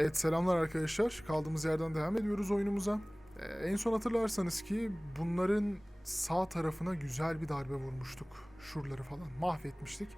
Evet selamlar arkadaşlar. Kaldığımız yerden devam ediyoruz oyunumuza. Ee, en son hatırlarsanız ki bunların sağ tarafına güzel bir darbe vurmuştuk. Şuraları falan mahvetmiştik.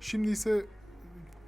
Şimdi ise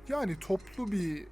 yani toplu bir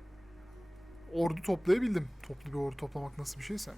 ordu toplayabildim. Toplu bir ordu toplamak nasıl bir şeyse.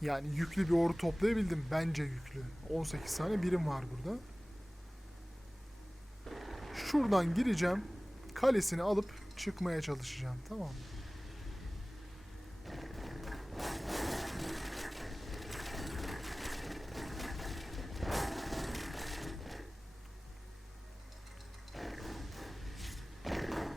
Yani yüklü bir ordu toplayabildim. Bence yüklü. 18 tane birim var burada. Şuradan gireceğim. Kalesini alıp çıkmaya çalışacağım. Tamam mı?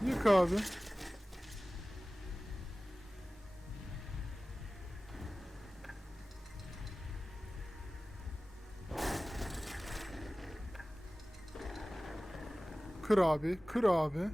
Yık abi. Kır abi, kır abi.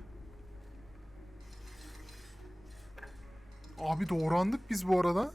Abi doğrandık biz bu arada.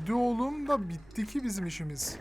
Hadi oğlum da bitti ki bizim işimiz.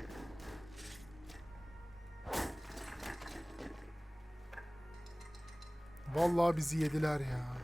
Vallahi bizi yediler ya.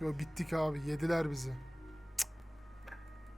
Yo bittik abi yediler bizi.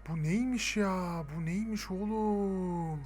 Bu neymiş ya? Bu neymiş oğlum?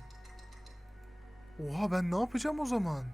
Oha ben ne yapacağım o zaman?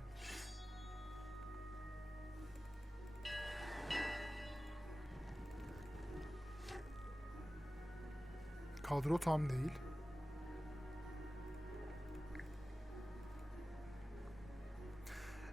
Kadro tam değil.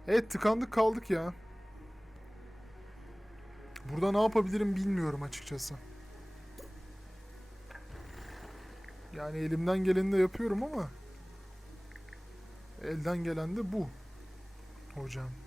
Evet tıkandık kaldık ya. Burada ne yapabilirim bilmiyorum açıkçası. Yani elimden geleni de yapıyorum ama elden gelen de bu. Hocam.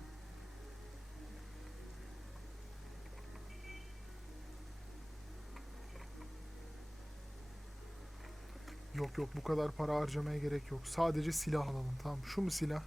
Yok yok bu kadar para harcamaya gerek yok. Sadece silah alalım tamam. Şu mu silah?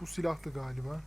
Bu silahtı galiba.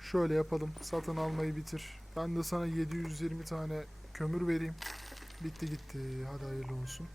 Şöyle yapalım. Satın almayı bitir. Ben de sana 720 tane kömür vereyim. Bitti gitti. Hadi hayırlı olsun.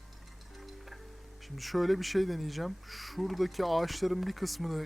Şimdi şöyle bir şey deneyeceğim. Şuradaki ağaçların bir kısmını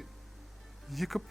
yıkıp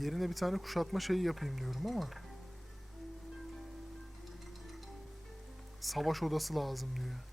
yerine bir tane kuşatma şeyi yapayım diyorum ama savaş odası lazım diyor.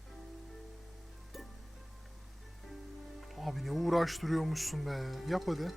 Abi ne uğraştırıyormuşsun be. Yap hadi.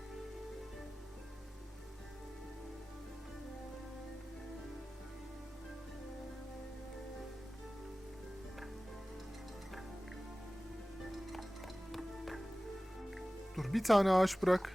Dur bir tane ağaç bırak.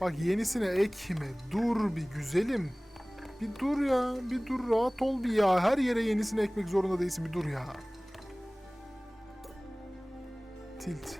Bak yenisine ekme. Dur bir güzelim. Bir dur ya. Bir dur rahat ol bir ya. Her yere yenisini ekmek zorunda değilsin. Bir dur ya. Tilt.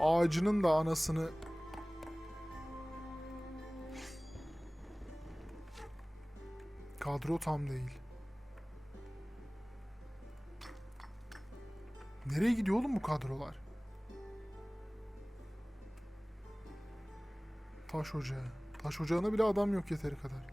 Ağacının da anasını Kadro tam değil. Nereye gidiyor oğlum bu kadrolar? Taş ocağı. Taş ocağına bile adam yok yeteri kadar.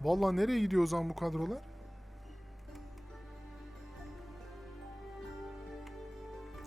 Vallahi nereye gidiyor o zaman bu kadrolar?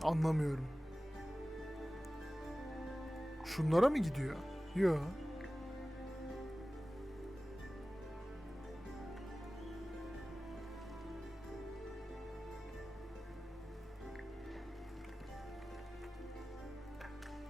Anlamıyorum. Şunlara mı gidiyor? Yok.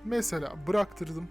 Mesela bıraktırdım.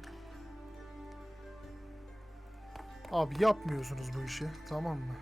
Abi yapmıyorsunuz bu işi. Tamam mı?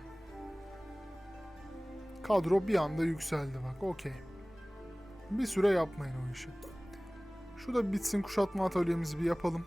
Kadro bir anda yükseldi bak. Okey. Bir süre yapmayın o işi. Şu da bitsin kuşatma atölyemizi bir yapalım.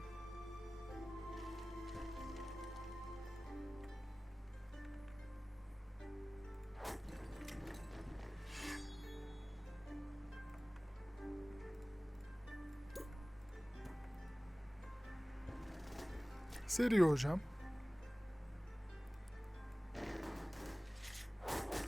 Seri hocam.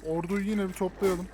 Orduyu yine bir toplayalım.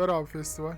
Ver abi festival.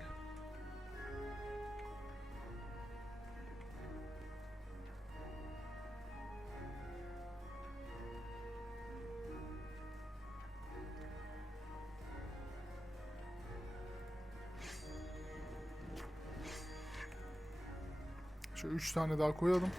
Şu üç tane daha koyalım.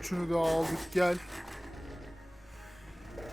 Üçünü de aldık gel.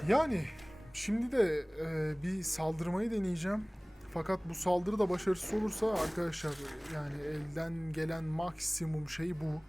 Yani şimdi de e, bir saldırmayı deneyeceğim. Fakat bu saldırı da başarısız olursa arkadaşlar yani elden gelen maksimum şey bu.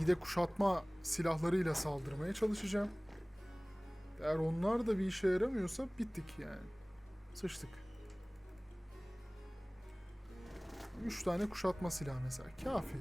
Bir de kuşatma silahlarıyla saldırmaya çalışacağım. Eğer onlar da bir işe yaramıyorsa bittik yani. Sıçtık. 3 tane kuşatma silahı mesela. Kafi.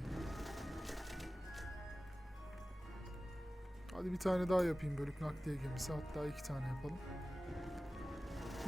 Hadi bir tane daha yapayım bölük nakliye gemisi. Hatta iki tane yapalım.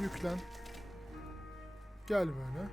Yüklen. Gel böyle.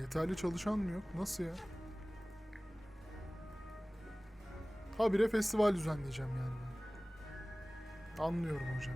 Yeterli çalışan mı yok? Nasıl ya? Habire festival düzenleyeceğim yani. Anlıyorum hocam.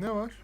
Ne var?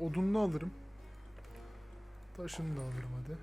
Odununu alırım. Taşını da alırım hadi.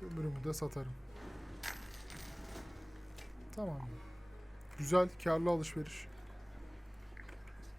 Kömürümü de satarım. Tamam. Güzel, karlı alışveriş.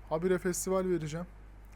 Habire festival vereceğim.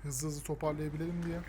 Hızlı hızlı toparlayabilelim diye.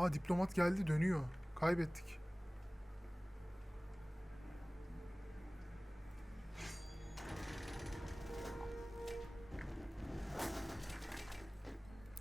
Aa diplomat geldi dönüyor. Kaybettik.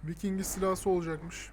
Viking istilası olacakmış.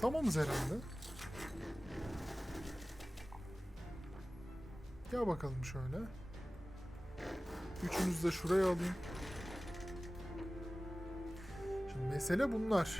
Tamamız herhalde. Gel bakalım şöyle. Üçünüzü de şuraya alayım. Şimdi mesele bunlar.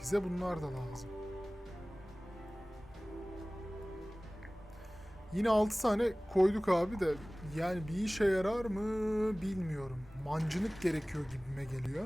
Bize bunlar da lazım. Yine 6 tane koyduk abi de yani bir işe yarar mı bilmiyorum. Mancınık gerekiyor gibime geliyor.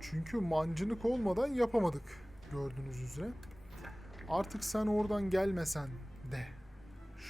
Çünkü mancınık olmadan yapamadık gördüğünüz üzere. Artık sen oradan gelmesen de.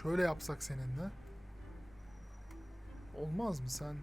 Şöyle yapsak seninle. Olmaz mı sen?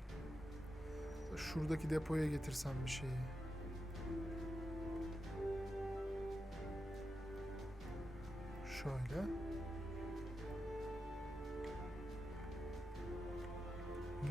Şuradaki depoya getirsen bir şeyi. Şöyle.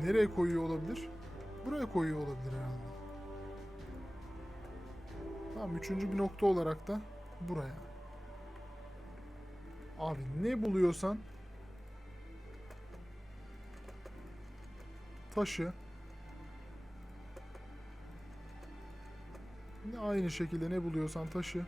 Nereye koyuyor olabilir? Buraya koyuyor olabilir herhalde. Tamam üçüncü bir nokta olarak da buraya. Abi ne buluyorsan taşı Yine aynı şekilde ne buluyorsan taşı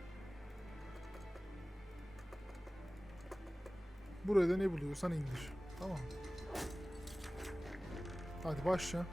Buraya da ne buluyorsan indir. Tamam? Hadi başla.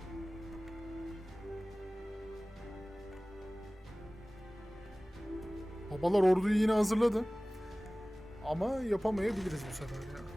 Babalar orduyu yine hazırladı. Ama yapamayabiliriz bu sefer ya.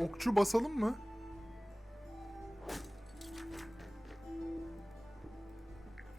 Okçu basalım mı?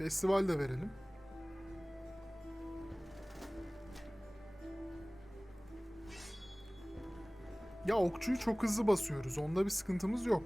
Festival de verelim. Ya okçuyu çok hızlı basıyoruz. Onda bir sıkıntımız yok.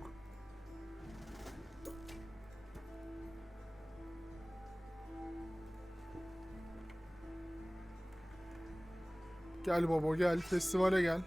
Gel baba gel. Festivale gel.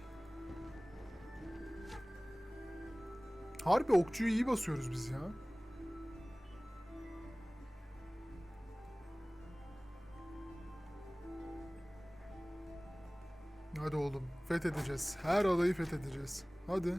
Harbi okçuyu iyi basıyoruz biz ya. Hadi oğlum. Fethedeceğiz. Her adayı fethedeceğiz. Hadi.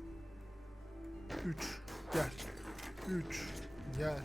3. Gel. 3. Gel.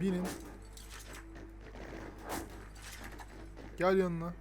Binin. Gel yanına.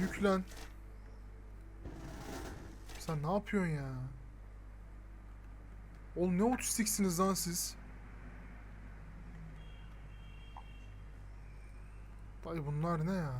Yüklen. Sen ne yapıyorsun ya? Oğlum ne otistiksiniz lan siz? Dayı bunlar ne ya?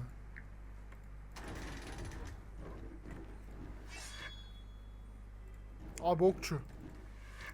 Abi okçu.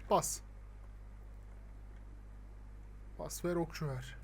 Bas. Bas ver okçu ver.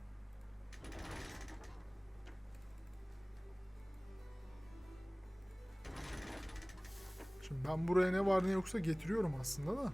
Şimdi ben buraya ne var ne yoksa getiriyorum aslında da.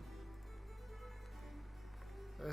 Ee,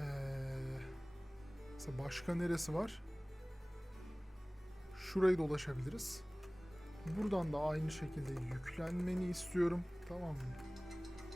mesela başka neresi var? Şurayı dolaşabiliriz. Buradan da aynı şekilde yüklenmeni istiyorum. Tamam mı?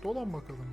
Dolan bakalım.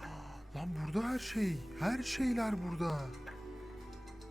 Lan burada her şey. Her şeyler burada.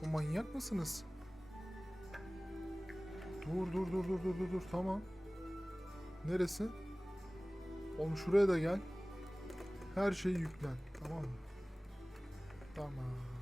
O manyak mısınız? Dur dur dur dur dur dur dur tamam. Neresi? Oğlum şuraya da gel. Her şeyi yüklen. Tamam mı? Tamam.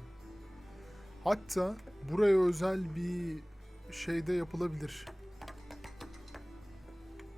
Hatta buraya özel bir şeyde yapılabilir.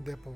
Depo.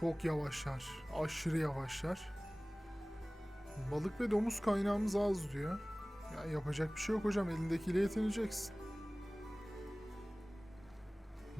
Çok yavaşlar. Aşırı yavaşlar. Balık ve domuz kaynağımız az diyor. Ya yapacak bir şey yok hocam. Elindekiyle yetineceksin.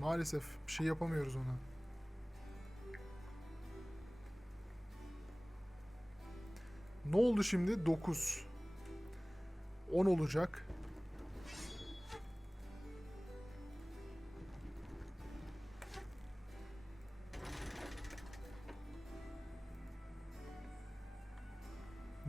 Maalesef bir şey yapamıyoruz ona. Ne oldu şimdi? 9. 10 olacak.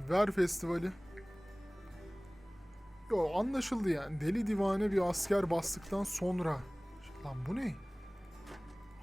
Ver festivali. Yo anlaşıldı yani. Deli divane bir asker bastıktan sonra. Lan bu ne?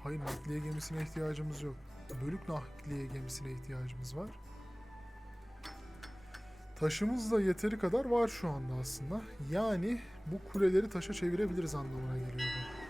Hayır nakliye gemisine ihtiyacımız yok. Bölük nakliye gemisine ihtiyacımız var. Taşımız da yeteri kadar var şu anda aslında. Yani bu kuleleri taşa çevirebiliriz anlamına geliyor bu.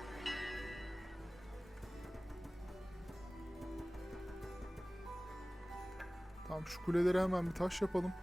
Tamam şu kuleleri hemen bir taş yapalım.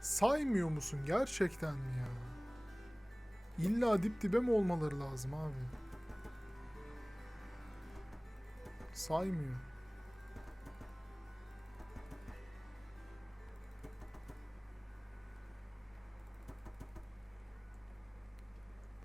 Saymıyor musun gerçekten mi ya? İlla dip dibe mi olmaları lazım abi? Saymıyor.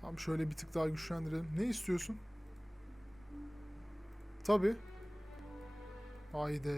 Tamam şöyle bir tık daha güçlendirelim. Ne istiyorsun? Tabi. Haydi.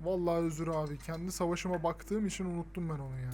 Vallahi özür abi. Kendi savaşıma baktığım için unuttum ben onu ya.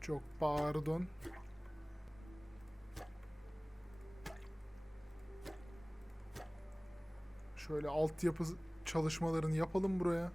Çok pardon. Şöyle altyapı çalışmalarını yapalım buraya.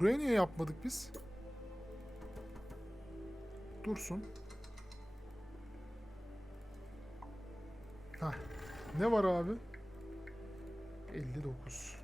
Buraya niye yapmadık biz? Dursun. Hah. Ne var abi? 59.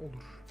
Olur.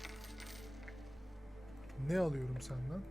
Ne alıyorum senden?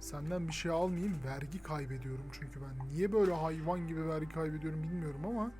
Senden bir şey almayayım vergi kaybediyorum çünkü ben. Niye böyle hayvan gibi vergi kaybediyorum bilmiyorum ama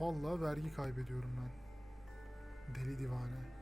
vallahi vergi kaybediyorum ben. Deli divane.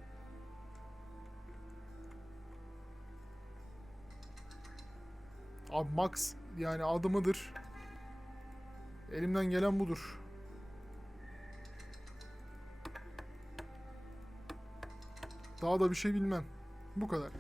Max yani adımıdır. Elimden gelen budur. Daha da bir şey bilmem. Bu kadar.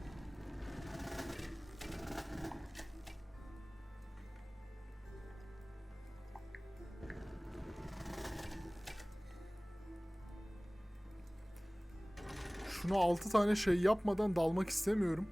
Şunu 6 tane şey yapmadan dalmak istemiyorum.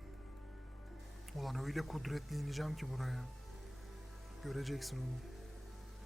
Ulan öyle kudretli ineceğim ki buraya. Göreceksin onu.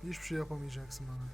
Hiçbir şey yapamayacaksın bana.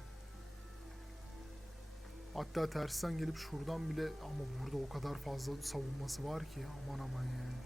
Hatta tersten gelip şuradan bile ama burada o kadar fazla savunması var ki aman aman yani.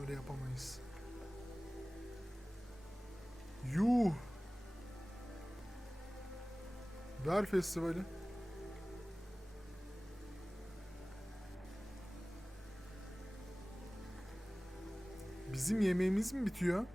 Öyle yapamayız. Yuh. Ver festivali. Bizim yemeğimiz mi bitiyor?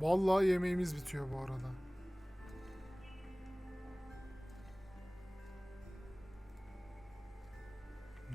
Vallahi yemeğimiz bitiyor bu arada.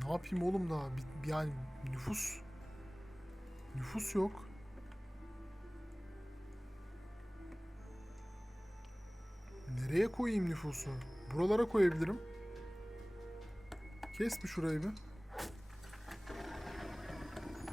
Ne yapayım oğlum daha? Yani nüfus nüfus yok. Nereye koyayım nüfusu? Buralara koyabilirim. Kes bir şurayı bir.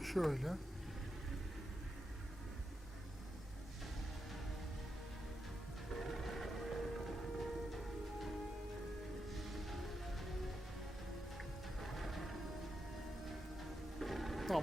Şöyle.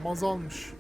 Tamam azalmış.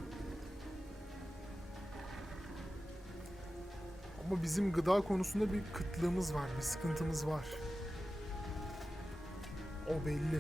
Ama bizim gıda konusunda bir kıtlığımız var, bir sıkıntımız var. O belli.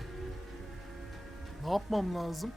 Ne yapmam lazım?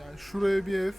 Yani şuraya bir ev.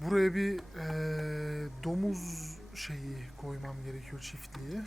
Buraya bir eee, domuz şeyi koymam gerekiyor çiftliği.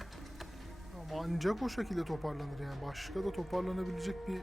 Ama ancak o şekilde toparlanır yani. Başka da toparlanabilecek bir...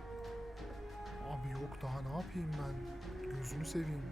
Abi yok daha ne yapayım ben? Gözünü seveyim.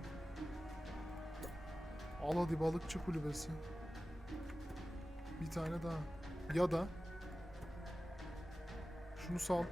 Al hadi balıkçı kulübesi. Bir tane daha. Ya da... Şunu sal.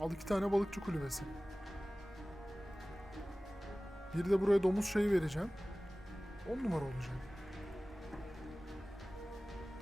Al iki tane balıkçı kulübesi. Bir de buraya domuz şeyi vereceğim. 10 numara olacak.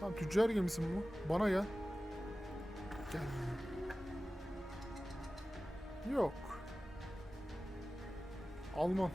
Tamam tüccar gemisi mi bu? Bana gel. Gel. Yok. Almam.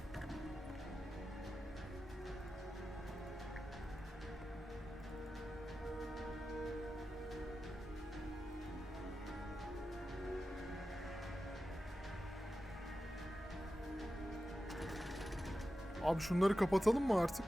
Abi şunları kapatalım mı artık?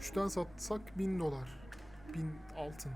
3'ten satsak 1000 dolar. 1000 altın.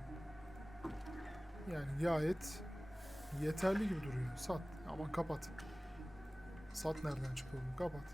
Yani gayet yeterli gibi duruyor. Sat. Ama kapat. Sat nereden çıktı oğlum? Kapat.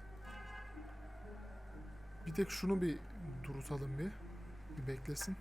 Bir tek şunu bir durutalım bir. Bir beklesin.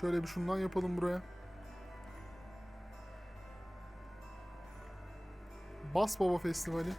Şöyle bir şundan yapalım buraya. Bas Baba Festivali.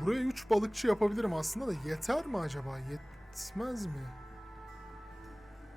Buraya 3 balıkçı yapabilirim aslında da yeter mi acaba? Yetmez mi?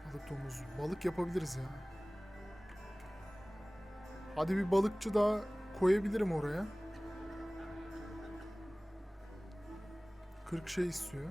Balık domuz. Balık yapabiliriz ya. Hadi bir balıkçı daha koyabilirim oraya. 40 şey istiyor.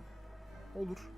Olur.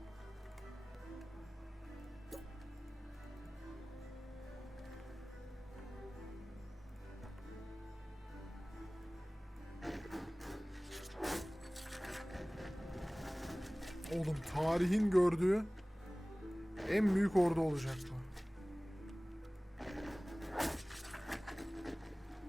Oğlum tarihin gördüğü en büyük ordu olacak bu.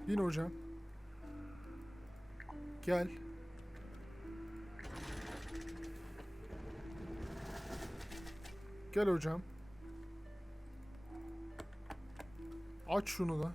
Bin hocam. Gel. Gel hocam. Aç şunu da.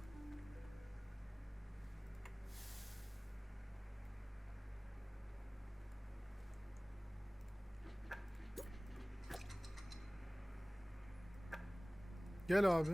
Gel abi.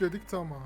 Yükledik tamam.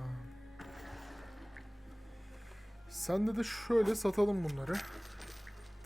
Sende de şöyle satalım bunları.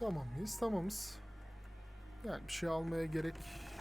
Tamam mıyız? Tamamız. Yani bir şey almaya gerek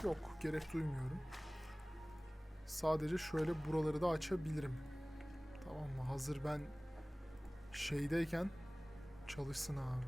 yok. Gerek duymuyorum. Sadece şöyle buraları da açabilirim. Tamam mı? Hazır ben şeydeyken çalışsın abi.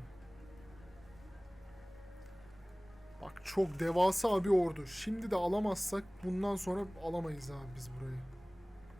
Bak çok devasa bir ordu. Şimdi de alamazsak bundan sonra alamayız abi biz burayı.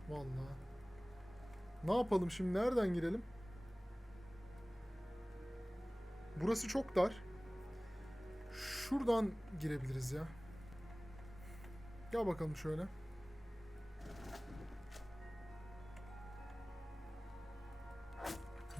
Vallahi. Ne yapalım şimdi? Nereden girelim? Burası çok dar. Şuradan girebiliriz ya. Gel bakalım şöyle.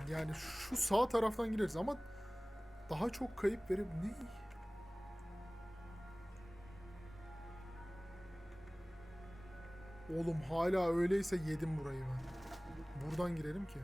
Yani şu sağ taraftan gireriz ama daha çok kayıp verip ne? Oğlum hala öyleyse yedim burayı ben. Buradan girelim ki.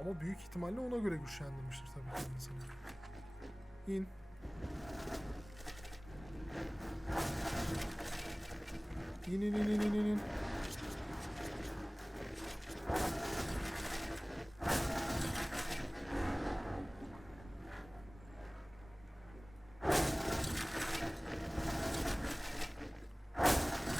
Ama büyük ihtimalle ona göre güçlendirmiştir tabii kendisini. İn. İn in in in in in. in.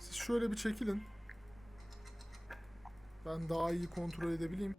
Siz şöyle bir çekilin. Ben daha iyi kontrol edebileyim.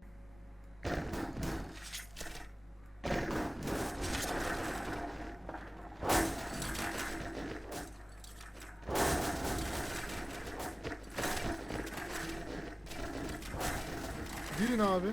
Girin abi.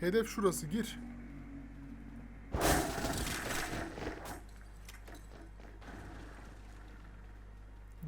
Hedef şurası gir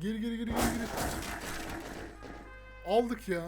gir gir gir gir. Aldık ya.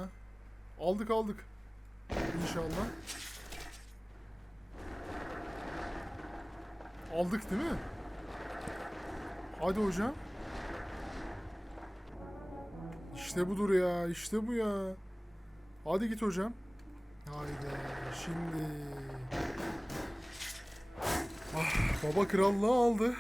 Aldık aldık. İnşallah. Aldık değil mi? Hadi hocam. İşte budur ya. işte bu ya. Hadi git hocam. Hayda. Şimdi. Ah, baba krallığı aldı.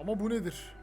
Ama bu nedir?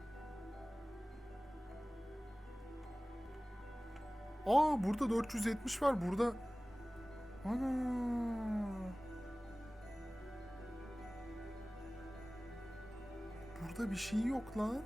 Aa burada 470 var. Burada Ana. Burada bir şey yok lan.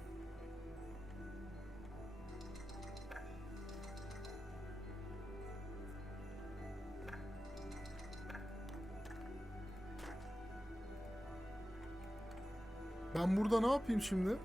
Ben burada ne yapayım şimdi?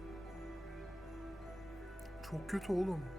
Çok kötü oğlum.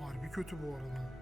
Harbi kötü bu arada.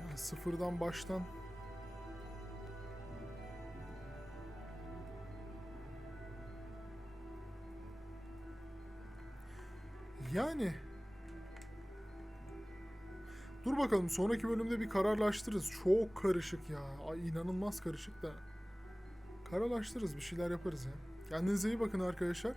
Yani sıfırdan baştan Yani Dur bakalım sonraki bölümde bir kararlaştırırız. Çok karışık ya. Ay inanılmaz karışık da. Kararlaştırırız bir şeyler yaparız ya. Kendinize iyi bakın arkadaşlar.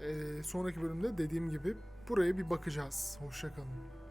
Ee, sonraki bölümde dediğim gibi buraya bir bakacağız. Hoşçakalın.